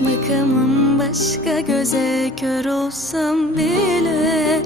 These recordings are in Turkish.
Bakamam başka göze kör olsam bile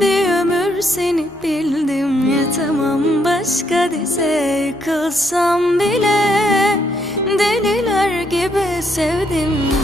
Bir ömür seni bildim yatamam başka dize Yıkılsam bile deliler gibi sevdim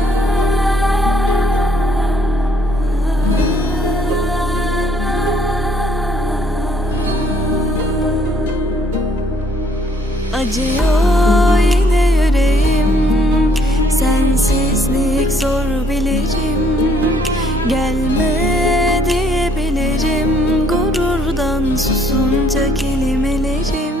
Acıyor yine yüreğim. Sensizlik zor bilirim. Gelme diyebilirim. Gururdan susunca kelimelerim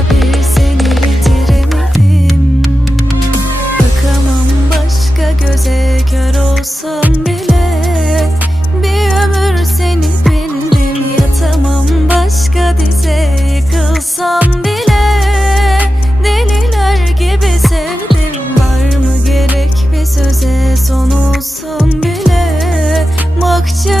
локтя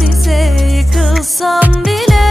dize yıkılsam bile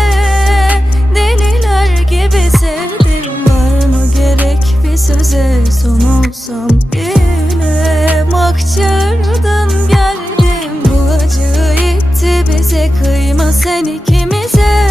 Deliler gibi sevdim. Var mı gerek bir söze son olsam bile? Makçırdan geldim. Bu acı itti bize kıyma sen ikimize.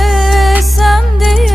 Sen değil